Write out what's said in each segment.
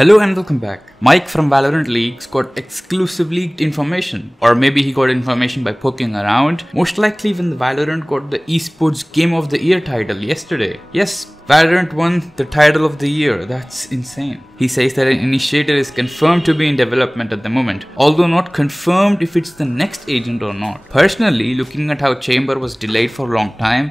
Hello and welcome back. Mike from Valorant Leaks got exclusive leaked information, or maybe he got information by poking around, most likely when the Valorant got the esports Game of the Year title yesterday. Yes, Valorant won the title of the year, that's insane. He says that an initiator is confirmed to be in development at the moment, although not confirmed if it's the next agent or not. Personally, looking at how Chamber was delayed for a long time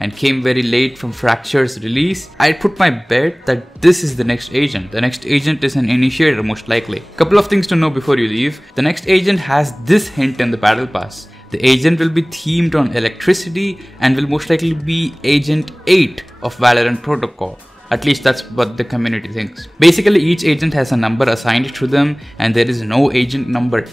and came very late from Fracture's release, I'd put my bet that this is the next agent. The next agent is an initiator most likely. Couple of things to know before you leave. The next agent has this hint in the battle pass. The agent will be themed on electricity and will most likely be Agent 8 of Valorant Protocol. At least that's what the community thinks. Basically, each agent has a number assigned to them, and there is no agent number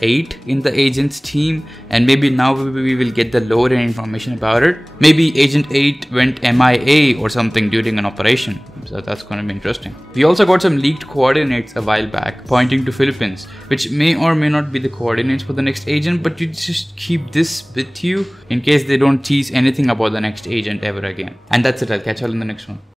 8 in the agent's team. And maybe now we will get the lower information about it. Maybe agent 8 went MIA or something during an operation. So that's going to be interesting. We also got some leaked coordinates a while back pointing to Philippines, which may or may not be the coordinates for the next agent, but you just keep this with you in case they don't tease anything about the next agent ever again. And that's it. I'll catch you all in the next one.